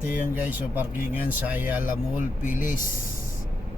Ito yun guys, yung parkingan sa Ayala Mall, Pilis.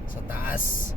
Sa taas.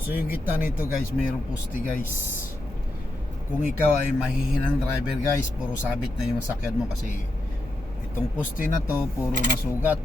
So yung gitna nito guys, mayroong poste guys. Kung ikaw ay mahihinang driver guys, puro sabit na yung sakyan mo kasi itong poste na to, puro nasugat.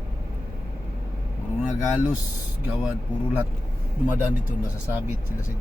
Puro nagalos, gawan, puro lahat dumadaan dito, nasasabit sila,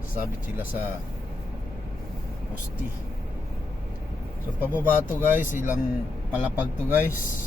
sasabit sila sa poste. So pababa to guys, ilang palapag to guys.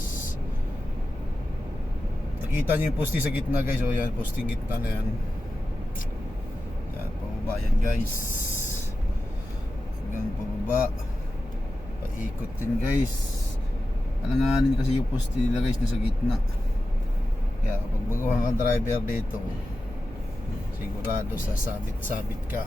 Nakita niyo yung poste sa gitna guys. O yan, posting gitna na yan. Yan, pababa yan guys. Hanggang pababa. Paikot din guys. Alanganin kasi yung poste nila guys nasa gitna. Kaya kapag baguhan kang driver dito, sigurado sasabit-sabit ka.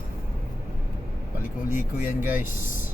Paliko-liko yan guys.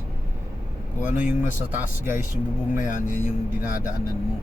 Kung ano yung nasa taas guys, yung bubong na yan, yan yung dinadaanan mo.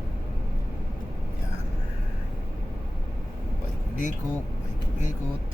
Yan. Paikot-liko, paikot-ikot.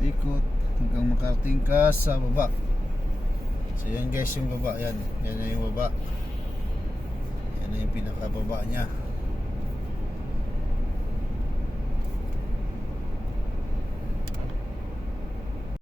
Ikot hanggang makarating ka sa baba. So yan guys yung baba, yan. Yan na yung baba. Yan na yung pinakababa niya.